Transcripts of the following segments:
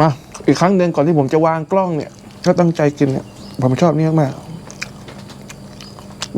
มาอีกครั้งหนึ่งก่อนที่ผมจะวางกล้องเนี่ย ถ้าตั้งใจกินเนี่ย ผมชอบนี่มาก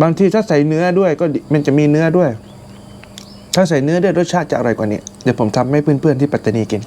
บางทีถ้าใส่เนื้อด้วยก็มันจะมีเนื้อด้วย ถ้าใส่เนื้อด้วยรสชาติจะอร่อยกว่านี้ เดี๋ยวผมทำให้เพื่อนๆที่ปัตตานีกิน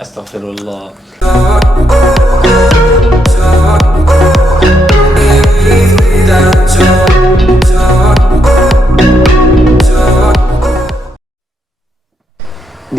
อัสตัฟิรุลลอฮ์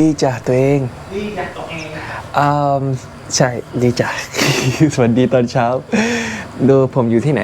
ดีจ้ะตัวเอง ดีจากตัวเองอืมใช่ดีจ้ะ สวัสดีตอนเช้า ดูผมอยู่ที่ไหน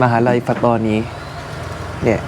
มหาลัยปัตตานีเนี่ย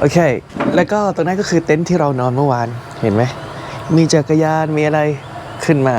โอเค แล้วก็ตรงนั้นก็คือเต็นท์ที่เรานอนเมื่อวาน เห็นไหม มีจักรยาน มีอะไรขึ้นมา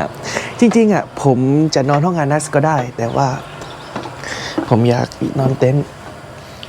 จริงๆอ่ะ ผมจะนอนห้องงานนัสก็ได้ แต่ว่า ผมอยากนอนเต็นท์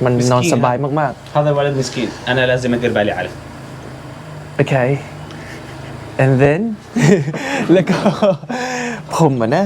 มันนอนสบายมาก هذا ولد مسكين انا لازم ادير بالي عليه ๆ โอเค and then แล้วก็ ผมอ่ะนะ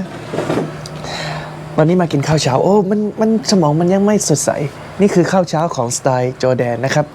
วันนี้มากินข้าวเช้า โอ้ มัน มันสมองมันยังไม่สดใส นี่คือข้าวเช้าของสไตล์จอร์แดนนะครับ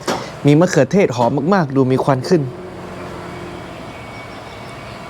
มีมะเขือเทศหอมมาก ๆ ดูมีควันขึ้น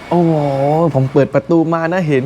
โอ้ผมเปิดประตูมานะเห็น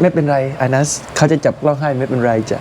ไม่เป็นไรอานัสเขาจะจับกล้องให้ไม่เป็นไรจ้ะ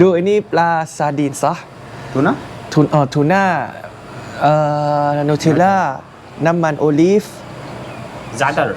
ดูไอ้นี่ปลาซาดีนซะ ทูน่า ทูนอ๋อทูน่าเอ่อนูเทลล่าน้ำมันโอลิฟซาดิล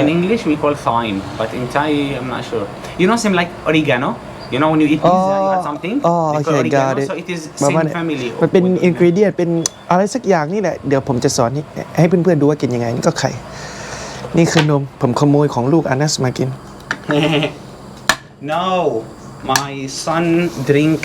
In? English we call thyme, but in Thai I'm not sure. You know, same like oregano. You know when you eat pizza you add something อ๋อ they โอ call เค oregano got it so it is ประ same มาณนี้ family มันเป็น of- อินก e เดียนเป็นอะไรสักอย่างนี่แหละ เดี๋ยวผมจะสอนให้ให้เพื่อนๆดูว่ากินยังไง นี่ก็ไข่ นี่คือนม ผมขโมยของลูกอานัสมากิน no my son drink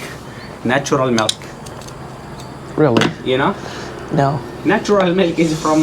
natural milk really you know no natural milk is from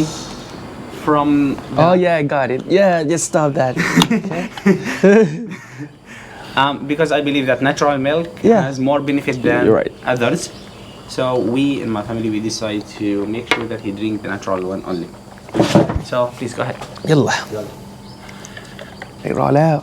from the- oh yeah I got it yeah just stop that Um, because I believe that natural milk Yeah. has more benefit than You're right. others. So we in my family we decide to make sure that he drink the natural one only. So please go ahead. ยัลละไม่รอแล้ว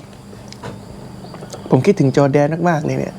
ผมคิดถึงจอร์แดนมากๆเลยเนี่ย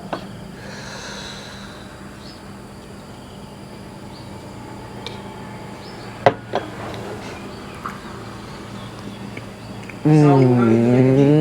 อืม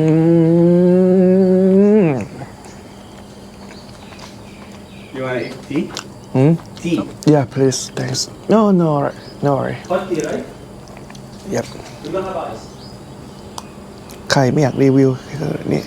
tea? อืม Tea. yeah please thanks no no no worry Hot tea, right? yep You don't have ice. ใครไม่อยากรีวิวเออนี่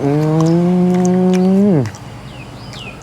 อืม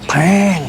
แพง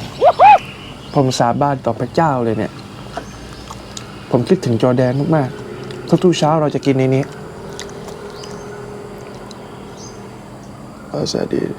ผมสาบานต่อพระเจ้าเลยเนี่ย ผมคิดถึงจอร์แดนมากๆทุกๆเช้าเราจะกินในนี้ What's that, dude?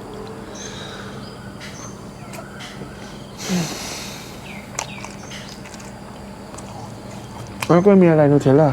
แล้วก็มีอะไรนูเทลล่า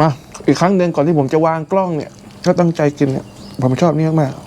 มา อีกครั้งหนึ่งก่อนที่ผมจะวางกล้องเนี่ย ก็ตั้งใจกินเนี่ย ผมชอบนี่มากๆ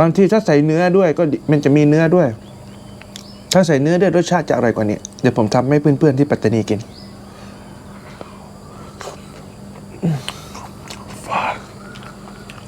บางทีถ้าใส่เนื้อด้วยก็มันจะมีเนื้อด้วย ถ้าใส่เนื้อด้วยรสชาติจะอร่อยกว่านี้ เดี๋ยวผมทำให้เพื่อนๆที่ปัตตานีกิน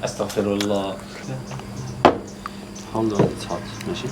อัสตัฟิรุลลอฮ์ห้องนอนช็อตไม่ช่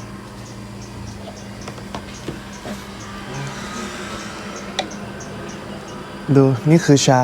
ดู นี่คือชา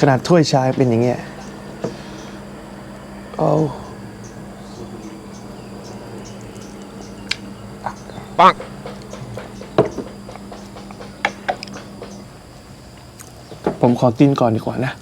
ขนาดถ้วยชาเป็นอย่างเงี้ยโอ้ ผมขอกินก่อนดีกว่านะ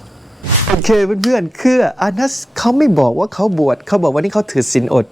โอเคเพื่อนๆคืออานัสเขาไม่บอกว่าเขาบวชเขาบอกว่านี่เขาถือศีลอด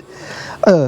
เออ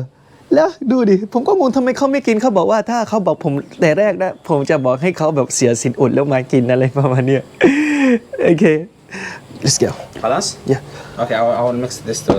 แล้วดูดิ ผมก็งงทำไมเขาไม่กินเขาบอกว่าถ้าเขาบอกผมแต่แรกนะ ผมจะบอกให้เขาแบบเสียศีลอดแล้วมากินอะไรประมาณเนี้ย โอเค let's go خلاص? yeah Okay, I will, I will mix this to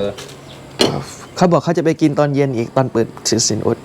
ข เขาบอกเขาจะไปกินตอนเย็นอีกตอนเปิดถือสินอด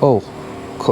โอ้โ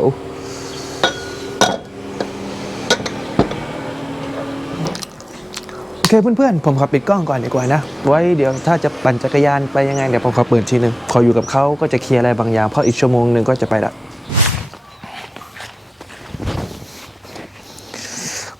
เคเพื่อนๆ ผมขอปิดกล้องก่อนดีกว่านะ ไว้เดี๋ยวถ้าจะปั่นจักรยานไปยังไงเดี๋ยวผมขอเปิดทีนึง ขออยู่กับเขาก็จะเคลียร์อะไรบางอย่างเพราะอีกชั่วโมงหนึ่งก็จะไปละ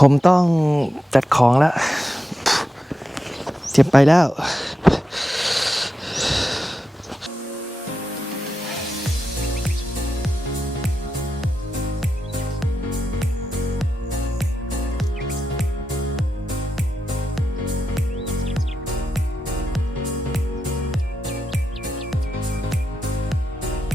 ผมต้องจัดของแล้วเจ็บไปแล้ว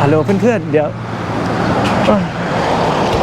ฮัลโหลเพื่อนๆเดี๋ยวเอ้ย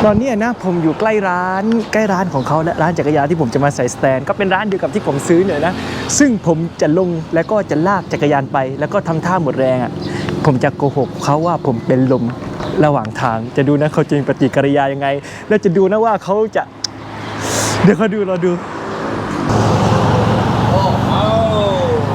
ตอนนี้นะผมอยู่ใกล้ร้านใกล้ร้านของเขาและร้านจักรยานที่ผมจะมาใส่สแตนก็เป็นร้านเดียวกับที่ผมซื้อเนี่ยนะซึ่งผมจะลงแล้วก็จะลากจักรยานไป แล้วก็ทำท่าหมดแรงอะผมจะโกหกเขาว่าผมเป็นลมระหว่างทาง จะดูนะเขาจะมีปฏิกิริยายังไง แล้วจะดูนะว่าเขาจะ เดี๋ยวเขาดูเราดู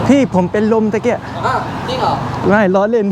พี่ผมเป็นลมตะเกียอะจริ งเหรอ ไม่ล้อเล่น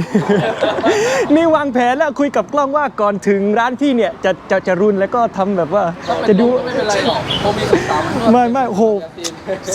นี่วางแผนแล้วคุยกับกล้องว่าก่อนถึงร้านพี่เนี่ยจะจะจะรุนแล้วก็ทำแบบว่าถ้าเป็นจะดูลมก็ไม่เป็นไรหรอกผมมีสามไม่ไม่โห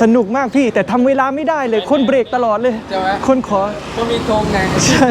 สนุกมากพี่แต่ทำเวลาไม่ได้เลย คนเบรกตลอดเลยใช่ไหม คนขอผมมีธงไงใช่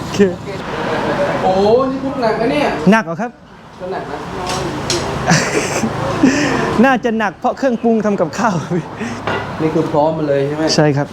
โอเคโอ้นี่พุกหนักนะเนี่ยหนักเหรอครับ ก็หนักนะน่าจะหนักเพราะเครื่องปรุงทำกับข้าว นี่คือพร้อมมาเลยใช่ไหมใช่ครับ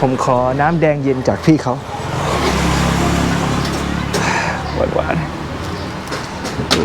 ผมขอน้ำแดงเย็นจากพี่เขาหวานหวานๆดู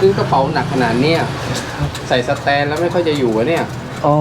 ซึ่งกระเป๋าหนักขนาดเนี้ยใส่สแตนแล้วไม่ค่อยจะอยู่อะเนี่ยโอ้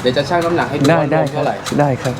เดี๋ยวจะชั่งน้ำหนักให้ดูได้ว่าได้รวมครัเท่าบไหร่ได้ครับ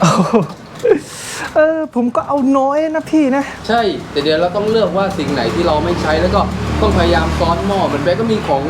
โอ้เออผมก็เอาน้อยนะพี่นะ ใช่แต่เดี๋ยวเราต้องเลือกว่าสิ่งไหนที่เราไม่ใช้แล้วก็ต้องพยายามซ้อนหม้อเหมือนแบงก็มีของ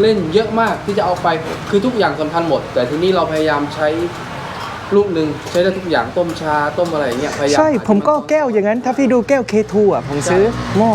เล่นเยอะมากที่จะเอาไปคือทุกอย่างสำคัญหมด แต่ทีนี้เราพยายามใช้ลูกหนึ่งใช้ได้ทุกอย่างต้มชาต้มอะไรอย่างเงี้ยพยายามใช่หาผมก็ที่นแก้วอย่างนั้น ถ้าพี่ดูแก้ว K2 อะ ผมซื้อหม้อ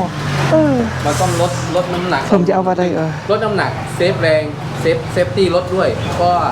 เออ มันต้องลดลดน้ำหนักผมจะเอาอะไรเออ ลดน้ำหนักเซฟแรงเซฟเซฟตี้ลดด้วยเพราะว่า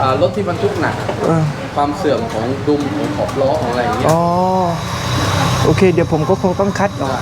อ่ารถที่บรรทุกหนัก เออความเสื่อมของดุมของขอบล้อของอะไรอย่างเงี้ยอ๋อโอเค เดี๋ยวผมก็คงต้องคัดออก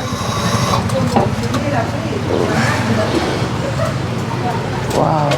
ว้าว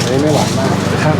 อันนี้ไม่หวานมากครับ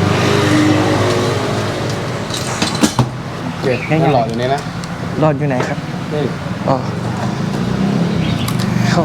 เจ็ดง่ายๆไม่หลอดอยู่นี่นะรอดอยู่ไหนครับนี่อ๋อเข้า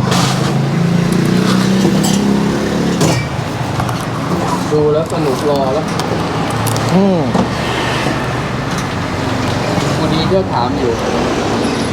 ดูแล้วสนุกรอแล้วอืมวันนี้เที่ยวถามอยู่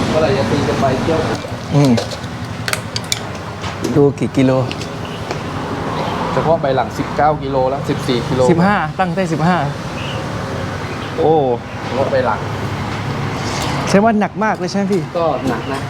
เมื่อไหร่จะตีจะไปเที่ยว อืม ดูกี่กิโล เฉพาะใบหลัง 19 กิโลแล้ว 14 กิโลสิบห้าตั้งได้สิบห้าโอ้รถใบหลัง ใช่ว่าหนักมากเลยใช่ไหมพี่ ก็หนักนะ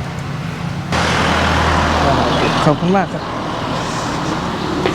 ขอบคุณมากครับ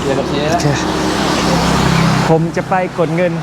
เดี๋ยวกับนี้โอนะเคผมจะไปกดเงิน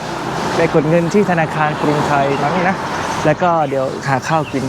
ไปกดเงินที่ธนาคารกรุงไทยมั้งนะ แล้วก็เดี๋ยวหาข้าวกิน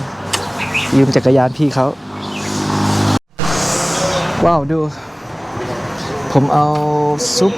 ยืมจักรยานพี่เขา ว้าวดู ผมเอาซุป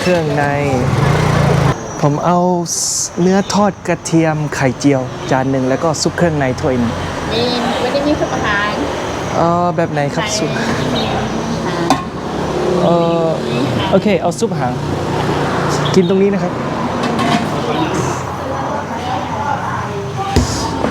เครื่องใน ผมเอาเนื้อทอดกระเทียมไข่เจียว จานหนึ่งแล้วก็ซุปเครื่องในถ้วยหนึงมีวันนี้มีสุขอาหารเออแบบไหนครับซุปอาหารเออโอเค เอาซุปหาง กินตรงนี้นะครับ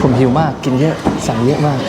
ผมหิวมากกินเยอะ สั่งเยอะมาก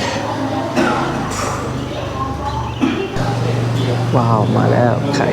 ว้าว มาแล้วไข่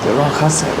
เดี๋ยวรอข้าวเสร์ฟ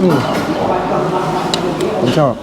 อืมผมชอบ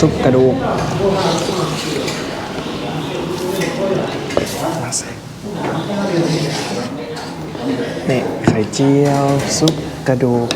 ซุปกระดูกมาใส่นี่ข่เจียวซุป กระดูก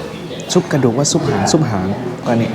ซุปกระดูกว่าซุปหางซุปหางก็นี่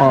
อ่อ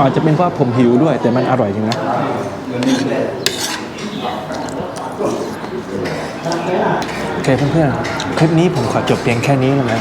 อาจจะเป็นเพราะผมหิวด้วยแต่มันอร่อยจริงนะ โอเคเพื่อนๆ คลิปนี้ผมขอจบเพียงแค่นี้แล้วกัน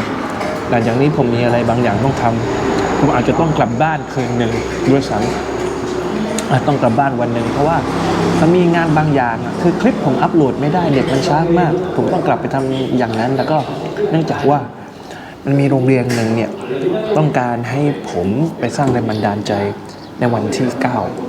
หลังจากนี้ผมมีอะไรบางอย่างต้องทำผมอาจจะต้องกลับบ้านคืนหนึ่งด้วยซ้ำอาจต้องกลับบ้านวันหนึ่งเพราะว่ามันมีงานบางอย่างคือคลิปผมอัปโหลดไม่ได้เน็ตมันช้ามาก ผมต้องกลับไปทำอย่างนั้น แล้วก็เนื่องจากว่ามันมีโรงเรียนหนึ่งเนี่ยต้องการให้ผมไปสร้างแรงบันดาลใจในวันที่ 9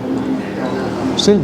ซึ่ง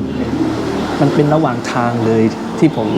มันเป็นระหว่างทางเลยที่ผม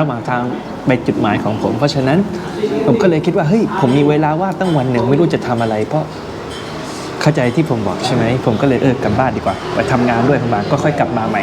ระหว่างทางไปจุดหมายของผม เพราะฉะนั้นผมก็เลยคิดว่าเฮ้ยผมมีเวลาว่างตั้งวันหนึ่งไม่รู้จะทำอะไร เพราะเข้าใจที่ผมบอกใช่ไหมผมก็เลยเออกลับบ้านดีกว่า ไปทำงานด้วยบางานก็ค่อยกลับมาใหม่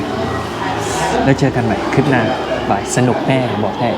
แล้วเจอกันใหม่คลิปหน้าบ่ายสนุกแน่บอกให้